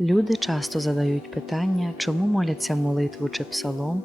Люди часто задають питання, чому моляться молитву чи псалом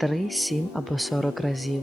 3, 7 або 40 разів,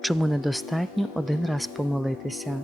чому недостатньо один раз помолитися,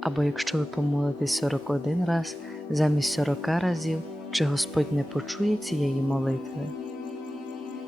або якщо ви помолитесь 41 раз замість 40 разів, чи Господь не почує цієї молитви?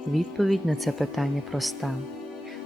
Відповідь на це питання проста: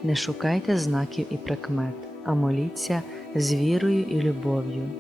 не шукайте знаків і прикмет, а моліться з вірою і любов'ю.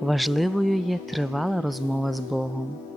Важливою є тривала розмова з Богом.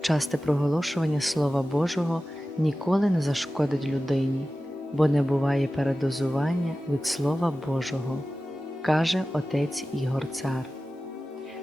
Часте проголошування Слова Божого ніколи не зашкодить людині, бо не буває передозування від Слова Божого, каже отець Ігор Цар.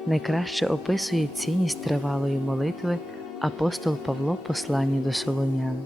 Найкраще описує цінність тривалої молитви апостол Павло посланні до Солонян.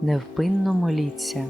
Невпинно моліться.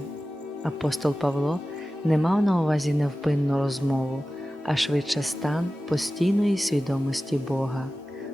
Апостол Павло не мав на увазі невпинну розмову, а швидше стан постійної свідомості Бога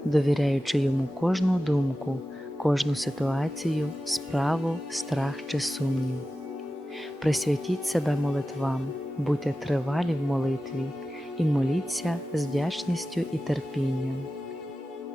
довіряючи йому кожну думку, кожну ситуацію, справу, страх чи сумнів. Присвятіть себе молитвам, будьте тривалі в молитві і моліться з вдячністю і терпінням.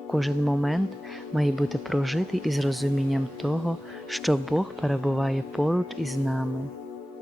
Кожен момент має бути прожитий із розумінням того, що Бог перебуває поруч із нами,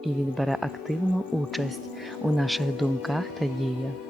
і Він бере активну участь у наших думках та діях.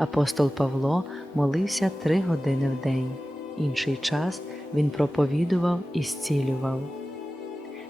Апостол Павло молився три години в день, інший час він проповідував і зцілював.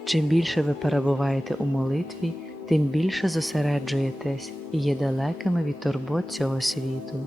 Чим більше ви перебуваєте у молитві, тим більше зосереджуєтесь і є далекими від турбот цього світу.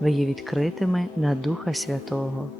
Ви є відкритими на Духа Святого.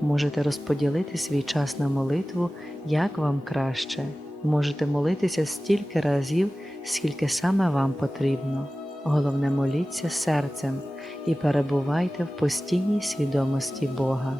Можете розподілити свій час на молитву, як вам краще. Можете молитися стільки разів, скільки саме вам потрібно. Головне моліться серцем і перебувайте в постійній свідомості Бога.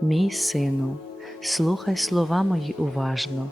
Мій сину, слухай слова мої уважно,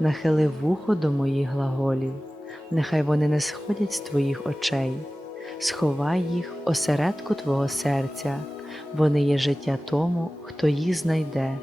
нахили вухо до моїх глаголів, нехай вони не сходять з твоїх очей, сховай їх в осередку твого серця, вони є життя тому, хто їх знайде,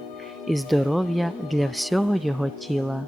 і здоров'я для всього його тіла.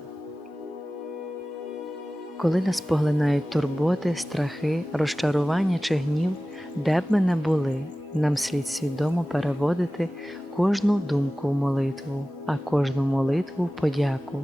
Коли нас поглинають турботи, страхи, розчарування чи гнів, де б ми не були, нам слід свідомо переводити кожну думку в молитву, а кожну молитву в подяку.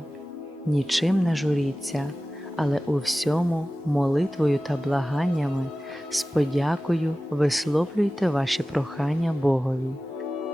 Нічим не журіться, але у всьому молитвою та благаннями з подякою висловлюйте ваші прохання Богові.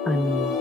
Амінь.